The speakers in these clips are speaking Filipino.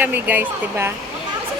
kami guys, di ba?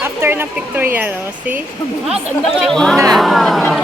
After ng pictorial, oh, see? Ah, ganda. Na.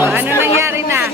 Oh, ano nangyari na?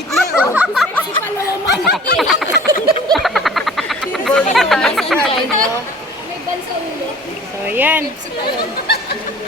So, ayan.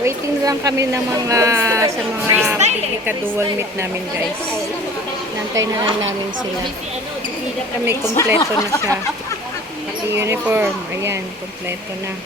Waiting lang kami ng mga sa mga pika dual meet namin guys. Nantay na lang namin sila. Kami kompleto na siya. Pati uniform. Ayan, kompleto na.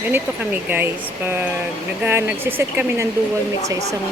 Ganito kami guys. Pag nag nagsiset kami ng dual meet sa isang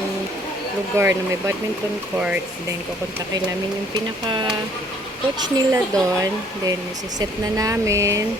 lugar na may badminton court, then kukontakin namin yung pinaka coach nila doon. Then, isiset na namin.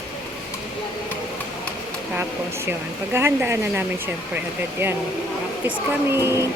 Tapos yun, paghahandaan na namin syempre agad yan. Practice kami.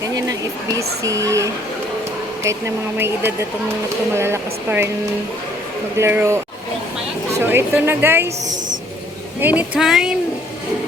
Ganyan ang FBC. Kahit na mga may edad na itong mga pa rin maglaro. So ito na guys. Anytime.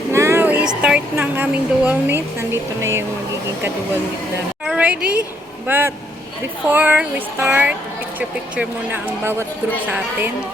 Now, i-start na ang aming dual meet. Nandito na yung magiging ka-dual meet na. Already? But before we start, picture-picture muna ang bawat group sa atin.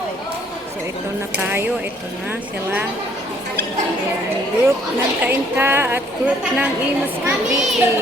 So, ito na tayo. Ito na sila. Ayan, group ng Kainta at group ng Imus Cavite.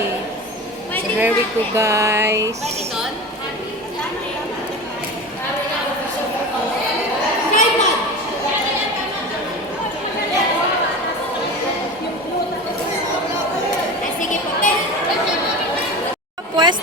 So, here we go, guys.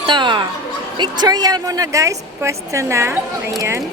Pwesto. Pictorial muna, guys. Pwesto na. Ayan.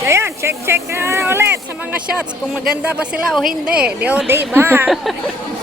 Ayan, check, check na ulit sa mga shots kung maganda ba sila o hindi. Di o, di ba?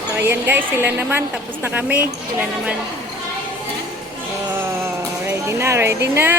so, ayan guys, sila naman. Tapos na kami. Sila naman. Oh, ready na, ready na.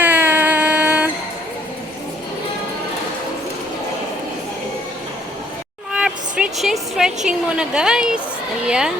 Stretching, stretching muna guys. Ayan.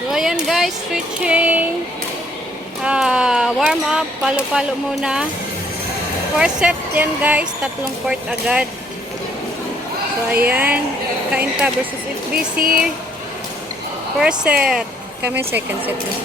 So, ayan guys, stretching. Ah, warm up, palo-palo muna. Four set yan guys, tatlong court agad. So ayan, Kainta versus FBC. First set. Kami second set na.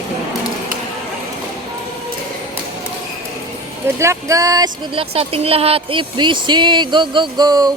Good luck guys, good luck sa ating lahat. FBC, go go go.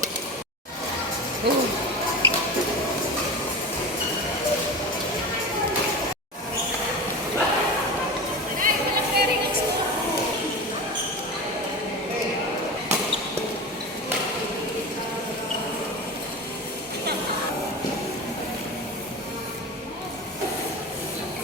Go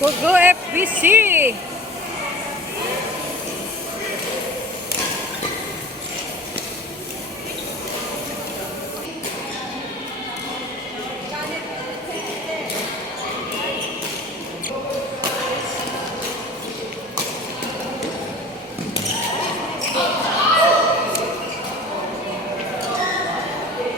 go FBC.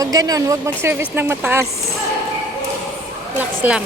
Huwag ganun, huwag mag-service ng mataas. Relax lang.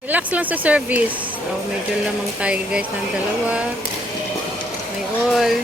Relax lang sa service. Oh, medyo lamang tayo guys ng dalawa. May all.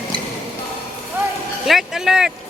Alert, alert!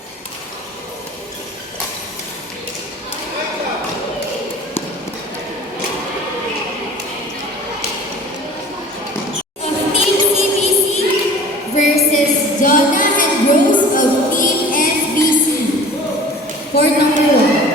Court number one.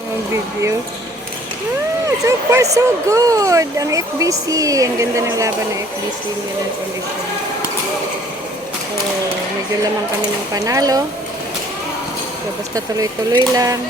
Ang video. Ah, so far so good. Ang FBC. Ang ganda ng laban ng FBC nila ng condition. So, medyo lamang kami ng panalo. So, basta tuloy-tuloy lang.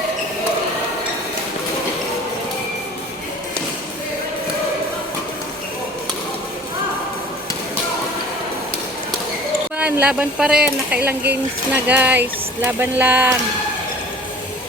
laban pa rin. Nakailang games na guys. Laban lang.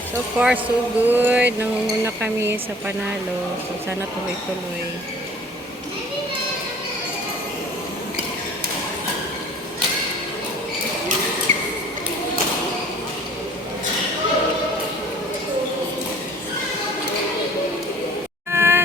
So far, so good. Nangunguna kami sa panalo. So sana tuloy-tuloy.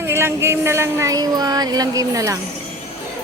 Ilang game na lang naiwan. Ilang game na lang.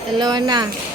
Dalawa na.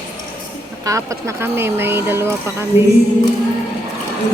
Nakaapat na kami. May dalawa pa kami.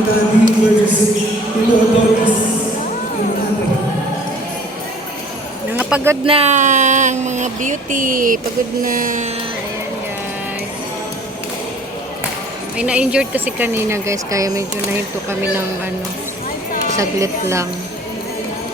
Daddy versus Theodorus and Ate. Nangapagod na ang mga beauty. Pagod na. Ayan guys. May na-injured kasi kanina guys. Kaya medyo nahinto kami ng ano. Saglit lang.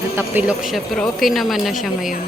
Natapilok siya. Pero okay naman na siya ngayon.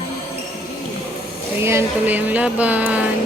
So yan, tuloy ang laban.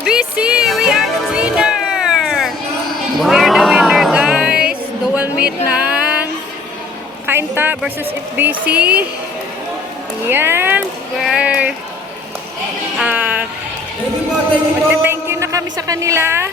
FBC! We are the winner! We are the winner guys. Dual meet ng Kainta versus FBC. Yan. We're ah Thank you na kami sa kanila.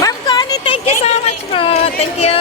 Ma'am Connie, thank you so much bro. Thank you,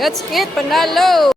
That's it, panalo.